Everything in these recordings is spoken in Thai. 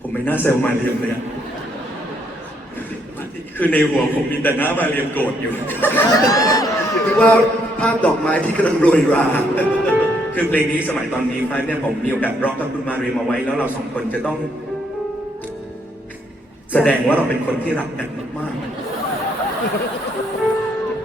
ผมไม่น่าเซลมาเรียมเลยอะคือในหัวผมมีแต่หน้ามาเรียมโกรธอยู่คือว่าภาพดอกไม้ที่กำลังโรยรา คือเพลงนี้สมัยตอนนี้ไฟเนี่ยผมมีโอกาสร้องกับคุณมาเรียมเอาไว้ แล้วเราสองคนจะต้อง แสดงว่าเราเป็นคนที่รักกันมากๆ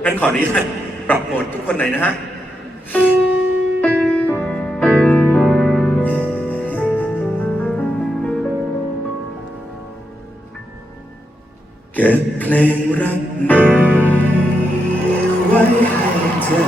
งั้นขอนี้นะปรับโหมดทุกคนหน่อยนะฮะ เก็บเพลงรักนี้ไว้ให้เธอ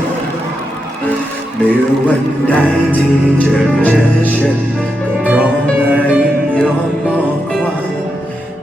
เมื่อวันใดที่เจอเจอฉันก็พร้อมและยินยอมมอบความ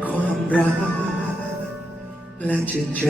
ความรัก และจิตใจ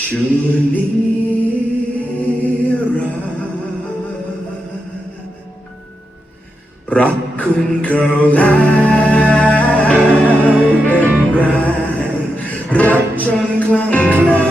ชั่วนิรันดร์รักคุณก็แล้ นคลั่งไคล้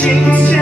จริงใจ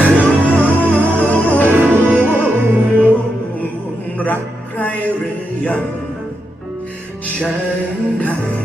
คุณรักใครหรือยังฉัน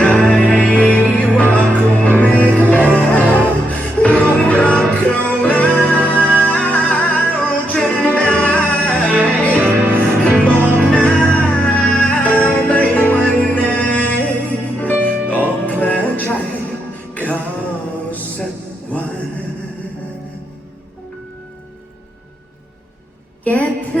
เก็บเพล